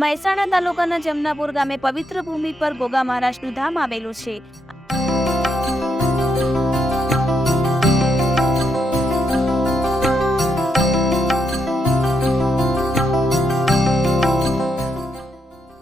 તાલુકાના જમનાપુર ગામે પવિત્ર ભૂમિ પર ગોગા મહારાજનું ધામ આવેલું છે.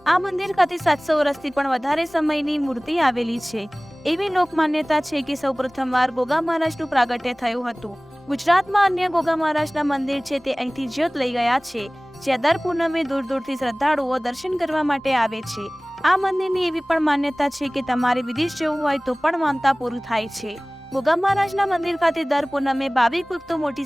આ મંદિર ખાતે સાતસો વર્ષથી પણ વધારે સમયની મૂર્તિ આવેલી છે. એવી લોકમાન્યતા છે કે સૌ પ્રથમવાર ગોગા મહારાજનું પ્રાગટ્ય થયું હતું. ગુજરાતમાં અન્ય ગોગા મહારાજના મંદિર છે તે અહીંથી જ્યોત લઈ ગયા છે. જ્યાં પૂનમે દૂર દૂરથી શ્રદ્ધાળુઓ દર્શન કરવા માટે આવે છે. આ મંદિરની એવી પણ માન્યતા છે કે તમારે વિદેશ જવું હોય તો પણ માનતા પૂરું થાય છે. ગોગા મહારાજના મંદિર ખાતે દર પૂનમે ભાવિક ભક્તો મોટી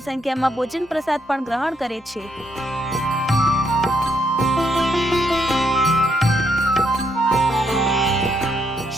સંખ્યામાં ભોજન પ્રસાદ પણ ગ્રહણ કરે છે.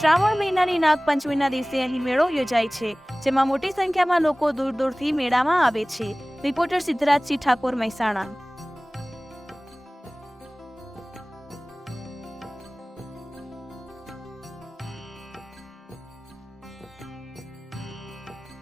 શ્રાવણ મહિનાની નાગપંચમીના દિવસે અહીં મેળો યોજાય છે, જેમાં મોટી સંખ્યામાં લોકો દૂર દૂરથી મેળામાં આવે છે. રિપોર્ટર સિદ્ધરાજસિંહ ઠાકોર મહેસાણા.